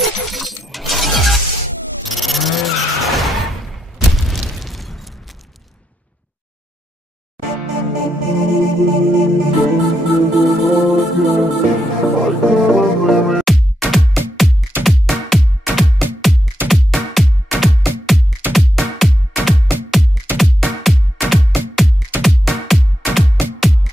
Thank you.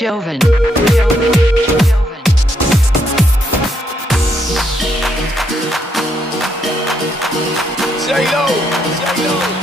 Joven, Joven, Joven. Say yo.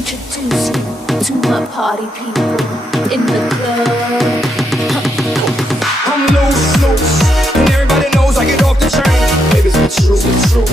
Introduce you to my party people in the club. I'm loose, loose. And everybody knows I get off the train. Baby, it's the truth, it's true.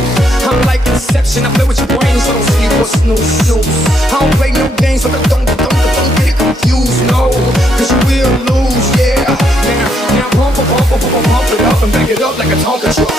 I'm like Inception, I play with your brain, so don't sleep or snooze, snooze. I don't play no games, so don't, don't, don't, don't get it confused, no. Cause you will lose, yeah. Now, now pump, pump, pump, pump, pump, it up and back it up like a Tonka truck.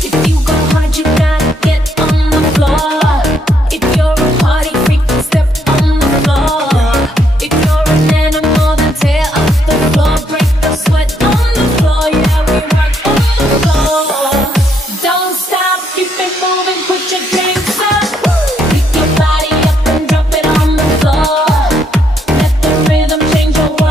If you go hard, you gotta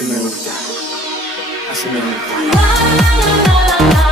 Así me gusta, así me gusta.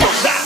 Fuck that.